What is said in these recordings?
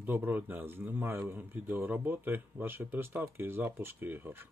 Доброго дня. Знімаю відео роботи вашої приставки і запуск ігор.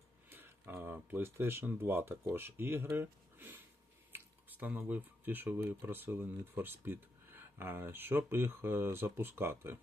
PlayStation 2 також ігри. Встановив ті, що ви просили Need for Speed. Щоб їх е, запускати,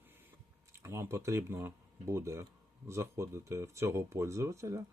вам потрібно буде заходити в цього пользователя,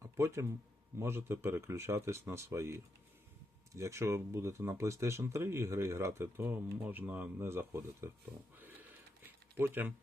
а потім можете переключатись на свої. Якщо ви будете на PlayStation 3 ігри грати, то можна не заходити. в то. Потім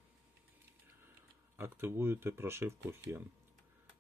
активуєте прошивку Hen.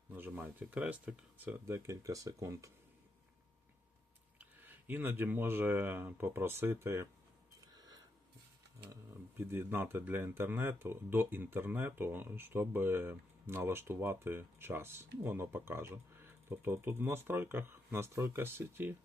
Нажимаєте крестик, це декілька секунд. Іноді може попросити е, під'єднати для інтернету до інтернету, щоб налаштувати час. Ну, Воно покаже. Тобто тут в настройках, настройка сеті,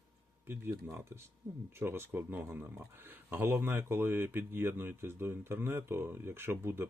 під'єднатись. Ну, нічого складного нема. Головне, коли під'єднуєтесь до інтернету, якщо буде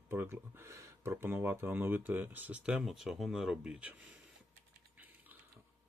пропонувати оновити систему, цього не робіть.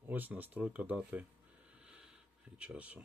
Ось настройка дати і часу.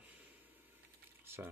Все.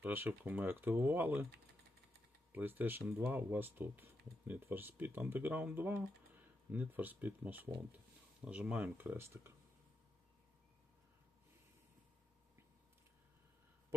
Прошивку ми активували. PlayStation 2 у вас тут. Need for Speed Underground 2, Need for Speed Most Wanted. Нажимаємо крестик.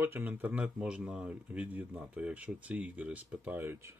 Потім інтернет можна від'єднати, якщо ці ігри спитають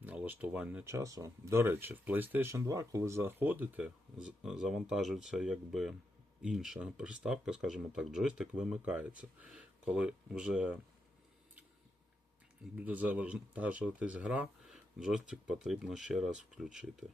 налаштування часу. До речі, в PlayStation 2, коли заходите, завантажується якби інша приставка, скажімо так, джойстик вимикається. Коли вже буде завантажуватись гра, джойстик потрібно ще раз включити.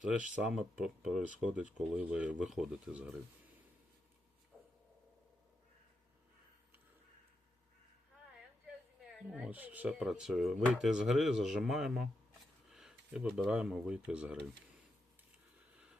Те ж саме відбувається, коли ви виходите з гри. Ось все працює. Вийти з гри, зажимаємо і вибираємо вийти з гри.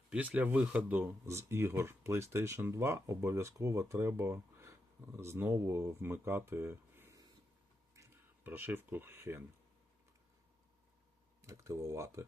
Після виходу з ігор PlayStation 2 обов'язково треба знову вмикати прошивку Hen. Активувати.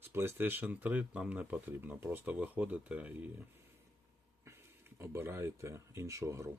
З PlayStation 3 нам не потрібно. Просто виходите і обираєте іншу гру.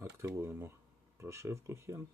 Активуємо прошивку Hen.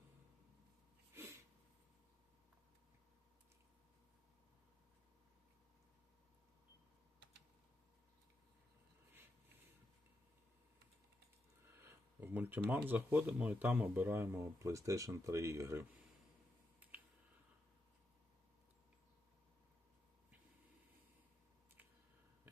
В мультиман заходимо і там обираємо PlayStation 3 ігри.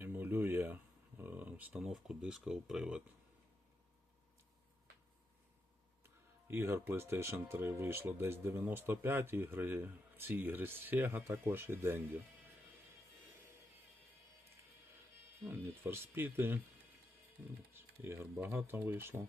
Емулює е, встановку диска у привод. Ігор PlayStation 3 вийшло десь 95 ігри. Ці ігри з Sega також і Dendy. Ну, Need for Speed. Ігор багато вийшло.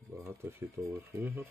Багато хітових ігор.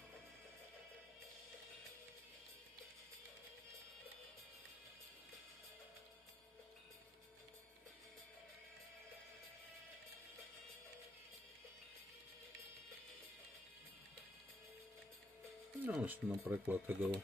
Ну, ось, наприклад, іду,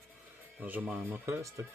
нажимаємо хрестик.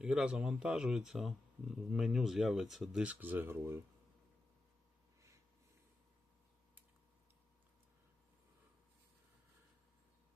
Ігра завантажується, в меню з'явиться диск з ігрою.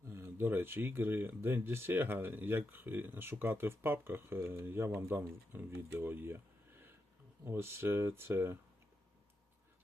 Е, До речі, ігри Денді Sega, як шукати в папках, е, я вам дам відео є. Ось е, це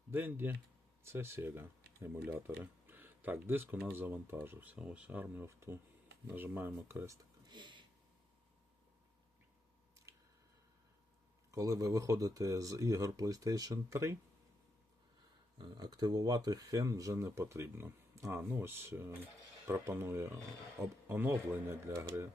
Денді, це Sega емулятори. Так, диск у нас завантажився. Ось Army of Two. Нажимаємо крестик. Коли ви виходите з ігор PlayStation 3, е, активувати Hen вже не потрібно. А, ну ось е, пропонує оновлення для гри,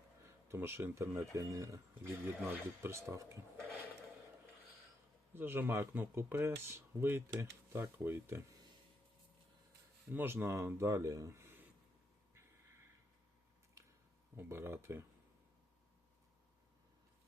тому що інтернет я не від'єднав від приставки. Зажимаю кнопку PS, вийти, так вийти. Можна далі обирати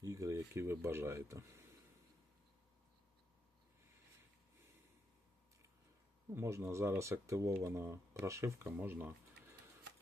ігри, які ви бажаєте. Можна зараз активована прошивка, можна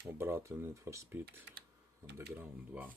обрати Need for Speed Underground 2.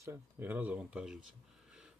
Все, ігра завантажується.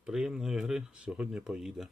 Приємної гри сьогодні поїде.